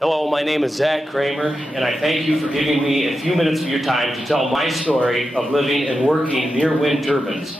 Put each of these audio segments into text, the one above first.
Hello, my name is Zach Kramer, and I thank you for giving me a few minutes of your time to tell my story of living and working near wind turbines.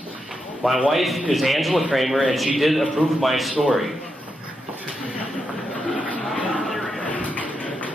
My wife is Angela Kramer, and she did approve my story.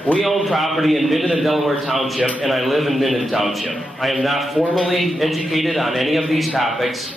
We own property in Minden Delaware Township, and I live in Minden Township. I am not formally educated on any of these topics.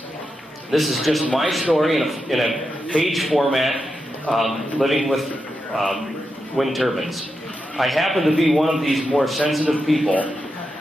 This is just my story in a, in a page format, um, living with um, wind turbines. I happen to be one of these more sensitive people,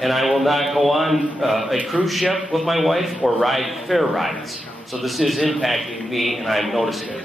and I will not go on uh, a cruise ship with my wife or ride fair rides. So this is impacting me, and I've noticed it.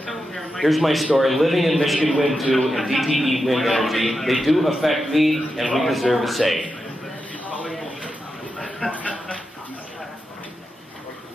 Here's my story. Living in Michigan Wind 2 and DTE Wind Energy, they do affect me, and we deserve a say.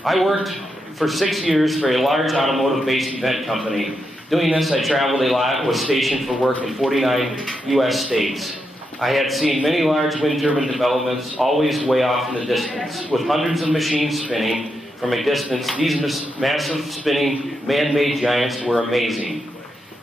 I worked for six years for a large automotive-based event company Doing this, I traveled a lot, was stationed for work in 49 U.S. states. I had seen many large wind turbine developments, always way off in the distance, with hundreds of machines spinning from a distance. These massive spinning man-made giants were amazing.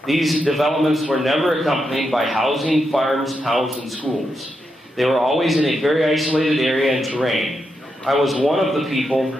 These developments were never accompanied by housing, farms, towns, and schools. They were always in a very isolated area and terrain. I was one of the people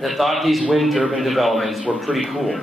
that thought these wind turbine developments were pretty cool.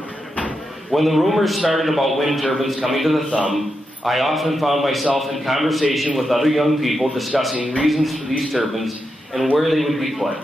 When the rumors started about wind turbines coming to the thumb, I often found myself in conversation with other young people discussing reasons for these turbines and where they would be put.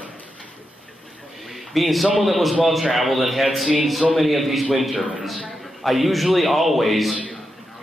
Being someone that was well traveled and had seen so many of these wind turbines, I usually always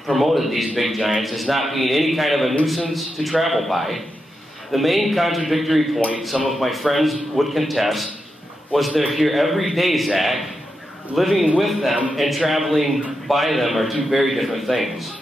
promoted these big giants as not being any kind of a nuisance to travel by. The main contradictory point some of my friends would contest was they're here every day, Zach, living with them and traveling by them are two very different things.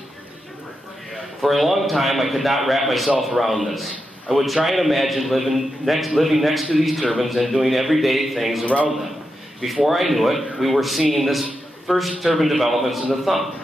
For a long time, I could not wrap myself around this. I would try and imagine living next, living next to these turbines and doing everyday things around them. Before I knew it, we were seeing this first turbine developments in the thumb.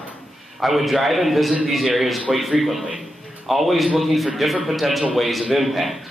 I would drive and visit these areas quite frequently, always looking for different potential ways of impact.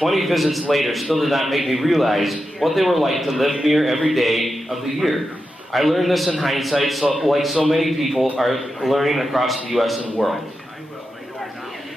20 visits later still did not make me realize what they were like to live near every day of the year. I learned this in hindsight, so, like so many people are learning across the U.S. and world.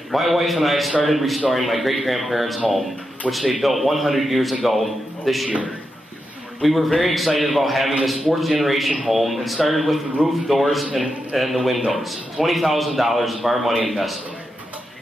My wife and I started restoring my great grandparents' home, which they built 100 years ago this year. We were very excited about having this fourth generation home and started with the roof, doors, and, and the windows. $20,000 of our money invested.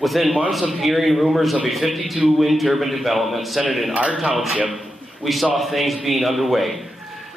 Within months of hearing rumors of a 52 wind turbine development centered in our township, we saw things being underway.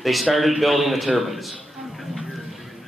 They started building the turbines.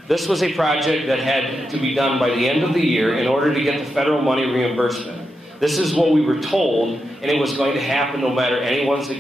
This was a project that had to be done by the end of the year in order to get the federal money reimbursement. This is what we were told, and it was going to happen no matter anyone's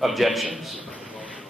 objections.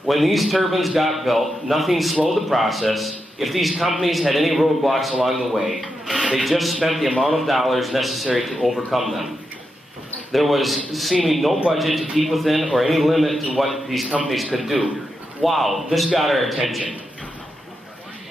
When these turbines got built, nothing slowed the process, if these companies had any roadblocks along the way, they just spent the amount of dollars necessary to overcome them. There was seeming no budget to keep within or any limit to what these companies could do. Wow, this got our attention.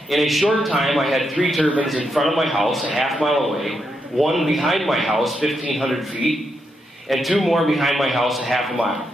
In a short time, I had three turbines in front of my house, a half mile away, one behind my house, 1,500 feet, and two more behind my house, a half a mile.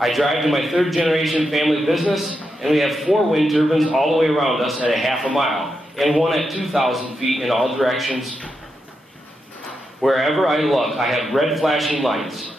I drive to my third generation family business and we have four wind turbines all the way around us at a half a mile, and one at 2,000 feet in all directions. Wherever I look, I have red flashing lights.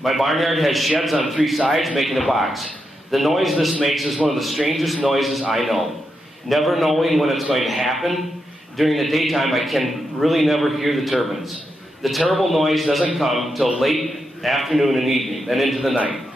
My barnyard has sheds on three sides making a box. The noise this makes is one of the strangest noises I know. Never knowing when it's going to happen, during the daytime I can really never hear the turbines. The terrible noise doesn't come till late afternoon and evening, then into the night.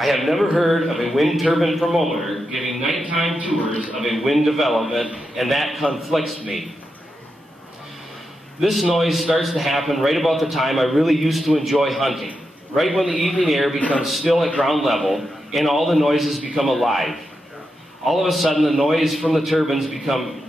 I have never heard of a wind turbine promoter giving nighttime tours of a wind development, and that conflicts me. This noise starts to happen right about the time I really used to enjoy hunting, right when the evening air becomes still at ground level and all the noises become alive. All of a sudden, the noise from the turbines become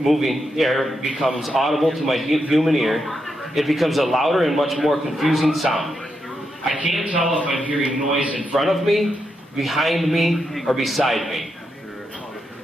moving air becomes audible to my human ear. It becomes a louder and much more confusing sound. I can't tell if I'm hearing noise in front of me, behind me, or beside me.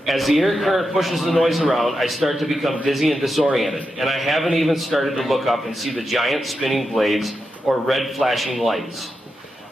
As the air current pushes the noise around, I start to become dizzy and disoriented, and I haven't even started to look up and see the giant spinning blades or red flashing lights.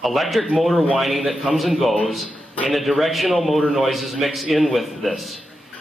Electric motor whining that comes and goes, and the directional motor noises mix in with this.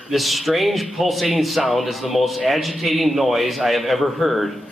This strange pulsating sound is the most agitating noise I have ever heard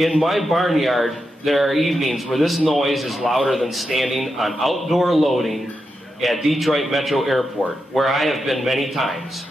In my barnyard, there are evenings where this noise is louder than standing on outdoor loading at Detroit Metro Airport, where I have been many times.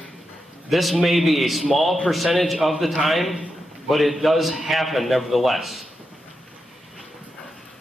This may be a small percentage of the time, but it does happen nevertheless.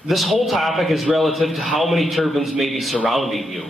This whole topic is relative to how many turbines may be surrounding you.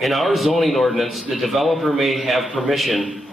In our zoning ordinance, the developer may have permission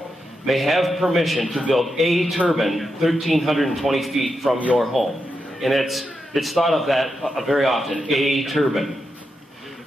may have permission to build a turbine 1,320 feet from your home. And it's, it's thought of that uh, very often, a turbine.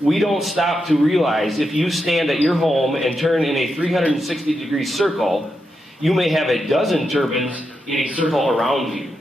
We don't stop to realize if you stand at your home and turn in a 360 degree circle, you may have a dozen turbines in a circle around you.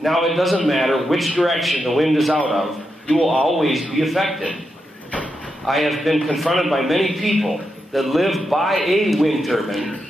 Now, it doesn't matter which direction the wind is out of, you will always be affected. I have been confronted by many people that live by a wind turbine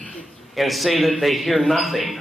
and say that they hear nothing.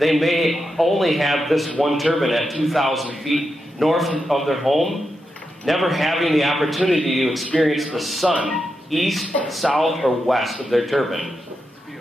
They may only have this one turbine at 2,000 feet north of their home, never having the opportunity to experience the sun east, south, or west of their turbine.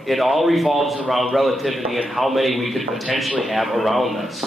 It all revolves around relativity and how many we could potentially have around us.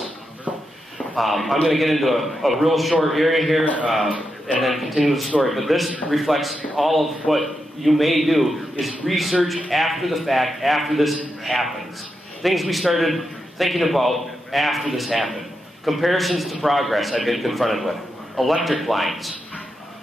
Um, I'm going to get into a, a, real short area here uh, and then continue the story, but this reflects all of what you may do is research after the fact, after this happens. Things we started thinking about after this happened. Comparisons to progress I've been confronted with. Electric lines,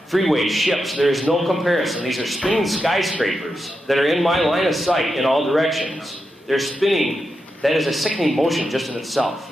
freeways, ships, there is no comparison. These are spinning skyscrapers that are in my line of sight in all directions. They're spinning. That is a sickening motion just in itself.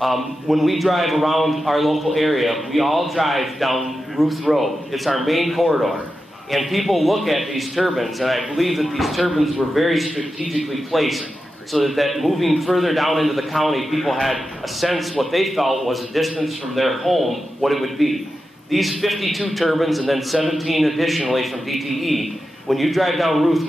Um, when we drive around our local area, we all drive down Ruth Road. It's our main corridor. And people look at these turbines, and I believe that these turbines were very strategically placed so that, that moving further down into the county, people had a sense what they felt was a distance from their home, what it would be. These 52 turbines and then 17 additionally from DTE, when you drive down Ruth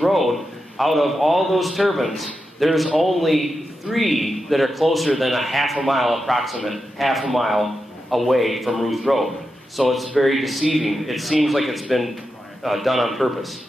Road, out of all those turbines, there's only three that are closer than a half a mile approximate, half a mile away from Ruth Road. So it's very deceiving. It seems like it's been uh, done on purpose.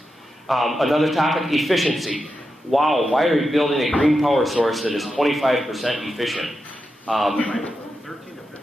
Um, another topic, efficiency. Wow, why are we building a green power source that is 25% efficient? Um,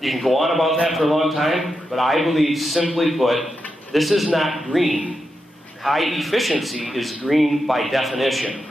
you can go on about that for a long time, but I believe, simply put, this is not green. High efficiency is green by definition.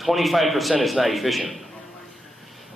25% is not efficient.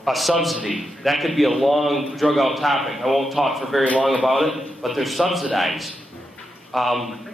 A subsidy, that could be a long, drug out topic. I won't talk for very long about it, but they're subsidized. Um,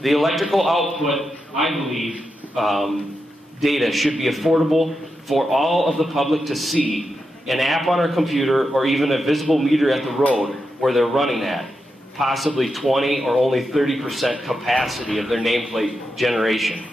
the electrical output, I believe, um, data should be affordable for all of the public to see. An app on our computer or even a visible meter at the road where they're running at. Possibly 20 or only 30% capacity of their nameplate generation.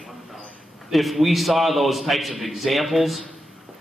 If we saw those types of examples,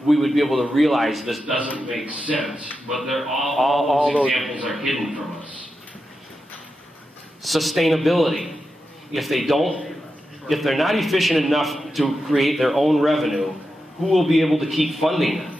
we would be able to realize this doesn't make sense, but they're all, all, all those examples are hidden from us. Sustainability if they don't, if they're not efficient enough to create their own revenue, who will be able to keep funding them?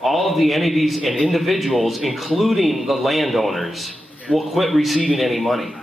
All of the entities and individuals, including the landowners, will quit receiving any money.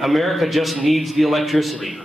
America just needs the electricity,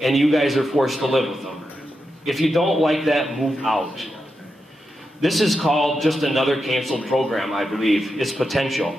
and you guys are forced to live with them. If you don't like that, move out. This is called just another canceled program, I believe. It's potential.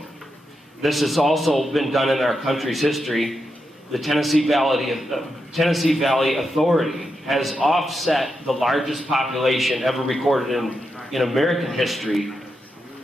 This has also been done in our country's history the Tennessee Valley, uh, Tennessee Valley Authority has offset the largest population ever recorded in, in American history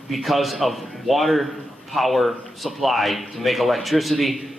because of water power supply to make electricity,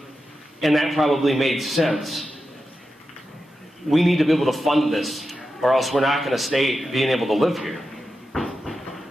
and that probably made sense. We need to be able to fund this, or else we're not going to stay being able to live here.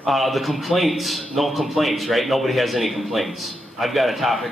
Uh, the complaints, no complaints, right? Nobody has any complaints. I've got a topic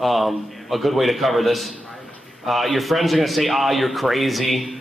um, a good way to cover this. Uh, your friends are going to say, ah, you're crazy.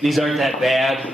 These aren't that bad.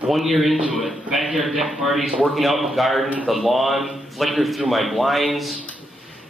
One year into it, backyard deck parties, working out in the garden, the lawn, flicker through my blinds.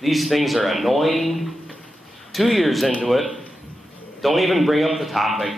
These things are annoying. Two years into it, don't even bring up the topic.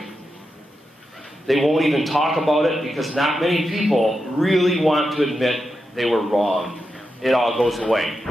They won't even talk about it because not many people really want to admit they were wrong. It all goes away.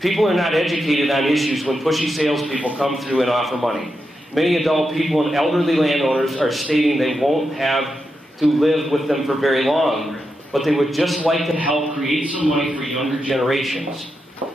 People are not educated on issues when pushy salespeople come through and offer money. Many adult people and elderly landowners are stating they won't have to live with them for very long, but they would just like to help create some money for younger generations.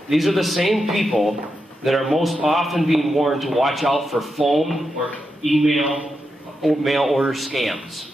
These are the same people that are most often being warned to watch out for phone or email or mail order scams.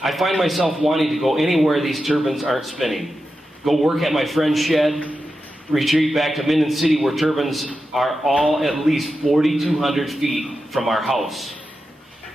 I find myself wanting to go anywhere these turbines aren't spinning. Go work at my friend's shed, retreat back to Minden City where turbines are all at least 4,200 feet from our house.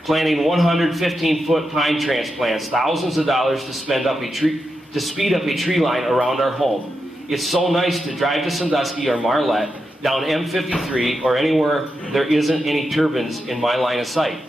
Planting 115 foot pine transplants, thousands of dollars to, spend up a tree, to speed up a tree line around our home it's so nice to drive to Sandusky or Marlette down M53 or anywhere there isn't any turbines in my line of sight.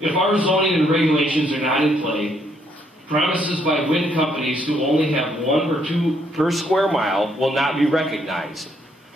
If our zoning and regulations are not in play, promises by wind companies to only have one or two per square mile will not be recognized.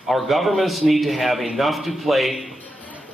Our governments need to have enough to play,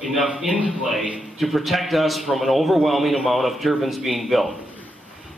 enough into play to protect us from an overwhelming amount of turbines being built.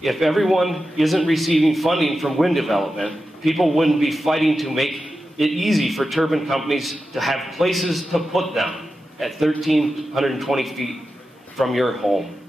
If everyone isn't receiving funding from wind development, people wouldn't be fighting to make it easy for turbine companies to have places to put them at 1,320 feet from your home.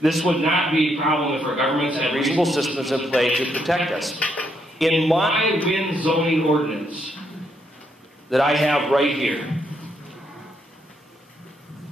This would not be a problem if our governments had reasonable systems in place to protect us. In my wind zoning ordinance that I have right here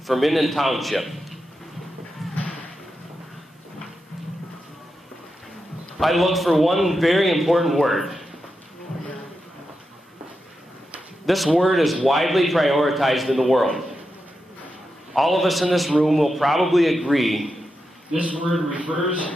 for Minden Township, I looked for one very important word. This word is widely prioritized in the world. All of us in this room will probably agree this word refers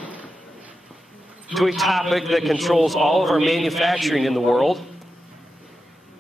to a topic that controls all of our manufacturing in the world.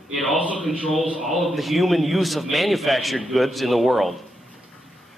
It also controls all of the human use of manufactured goods in the world.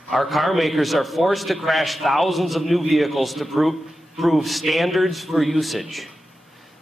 Our car makers are forced to crash thousands of new vehicles to prove prove standards for usage.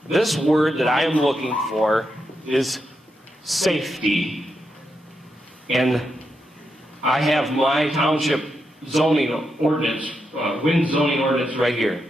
This word that I am looking for is safety. And I have my township zoning ordinance, uh, wind zoning ordinance right here.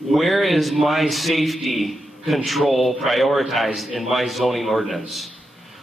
Where is my safety control prioritized in my zoning ordinance?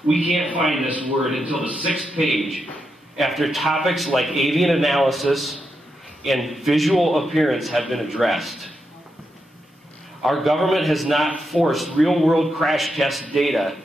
We can't find this word until the sixth page after topics like avian analysis, and visual appearance have been addressed. Our government has not forced real world crash test data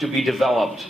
to be developed.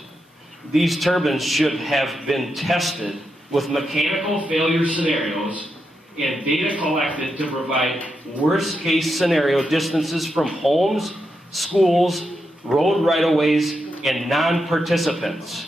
These turbines should have been tested with mechanical failure scenarios and data collected to provide worst case scenario distances from homes, schools, road right of ways, and non participants.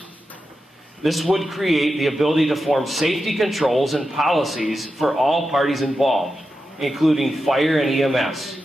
This would create the ability to form safety controls and policies for all parties involved, including fire and EMS,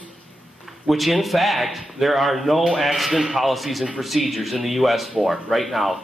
which in fact, there are no accident policies and procedures in the US for right now.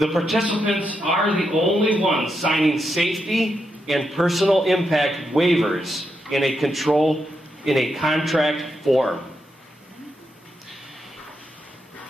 The participants are the only ones signing safety and personal impact waivers in a control in a contract form.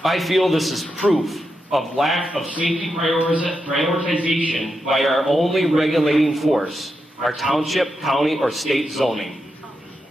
I feel this is proof of lack of safety prioritization by our only regulating force, our township, county, or state zoning.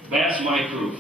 That's my proof.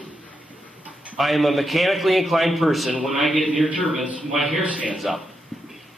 I am a mechanically inclined person. When I get near turbines, my hair stands up.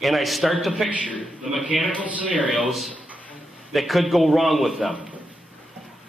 And I start to picture the mechanical scenarios that could go wrong with them.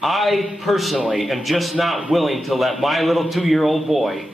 I personally am just not willing to let my little two year old boy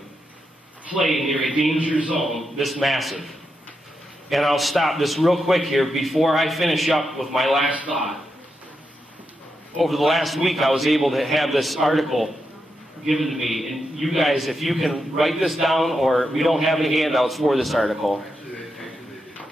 play near a danger zone this massive. And I'll stop this real quick here before I finish up with my last thought. Over the last week, I was able to have this article given to me. And you guys, if you can write this down, or we don't have any handouts for this article.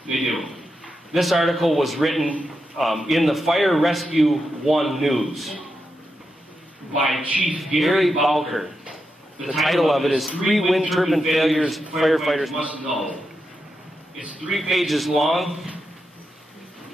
Do. This article was written um, in the Fire Rescue One News by Chief Gary Bowker. The title of it is Three Wind Turbine Failures Firefighters Must Know. It's three pages long.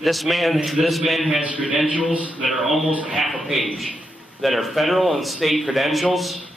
This man, this man has credentials that are almost half a page, that are federal and state credentials.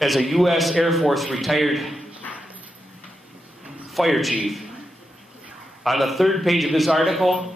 As a U.S. Air Force retired fire chief, on the third page of this article,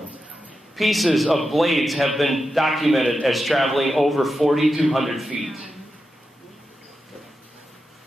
pieces of blades have been documented as traveling over 4,200 feet.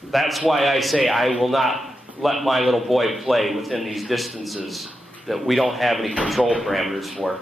That's why I say I will not let my little boy play within these distances that we don't have any control parameters for.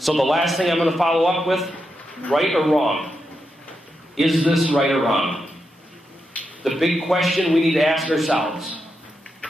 So the last thing I'm going to follow up with, right or wrong? Is this right or wrong? The big question we need to ask ourselves,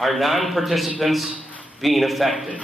are non-participants being affected?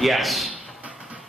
Yes.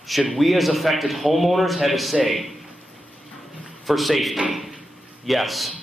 Should we as affected homeowners have a say for safety? Yes.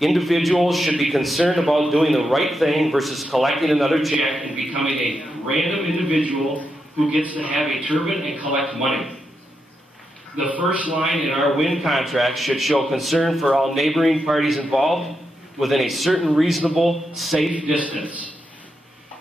Individuals should be concerned about doing the right thing versus collecting another check and becoming a random individual who gets to have a turbine and collect money. The first line in our wind contract should show concern for all neighboring parties involved within a certain reasonable, safe distance,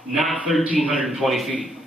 not 1,320 feet.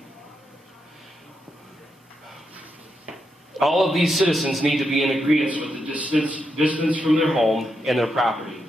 All of these citizens need to be in agreement with the distance, distance from their home and their property.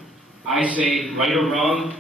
I say, right or wrong,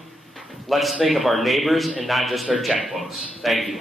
let's think of our neighbors and not just our checkbooks. Thank you.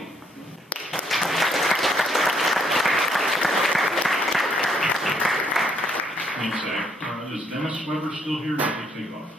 Thanks, Zach. Uh, is Dennis Weber still here did he take off?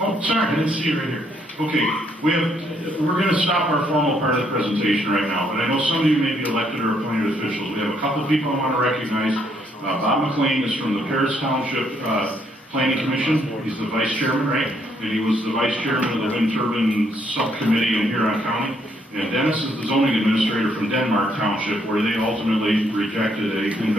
Oh, sorry, I didn't see you right here. Okay, we have, we're going to stop our formal part of the presentation right now, but I know some of you may be elected or appointed officials. We have a couple of people I want to recognize. Uh, Bob McLean is from the Paris Township uh, Planning Commission. He's the vice chairman, right? And he was the vice chairman of the wind turbine subcommittee in Huron County. And Dennis is the zoning administrator from Denmark Township, where they ultimately rejected a wind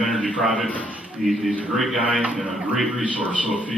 energy project. He, he's a great guy and a great resource. So if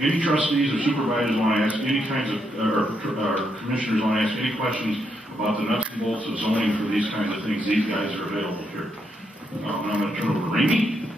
any trustees or supervisors want to ask any kinds of, or, or commissioners want to ask any questions about the nuts and bolts of zoning for these kinds of things, these guys are available here. And I'm going to turn over to Ramey.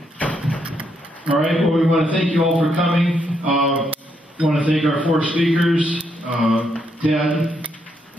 All right, well, we want to thank you all for coming. Uh, want to thank our four speakers, uh, Ted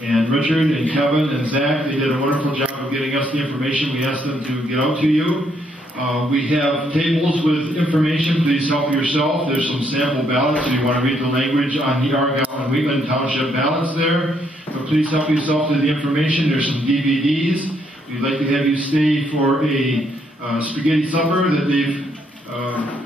and Richard and Kevin and Zach. They did a wonderful job of getting us the information we asked them to get out to you. Uh, we have tables with information. Please help yourself. There's some sample ballots if you want to read the language on the Argyle and Wheatland Township ballots there. But please help yourself to the information. There's some DVDs. We'd like to have you stay for a uh, spaghetti supper that they've uh,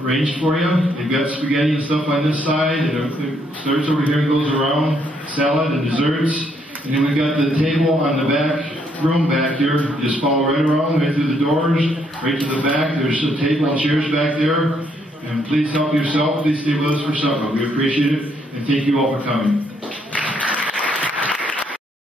arranged for you. They've got spaghetti and stuff on this side, and it starts over here and goes around, salad and desserts. And then we've got the table on the back room back here. Just follow right around, right through the doors, right to the back. There's a table and chairs back there. And please help yourself. Please stay with us for supper. We appreciate it, and thank you all for coming.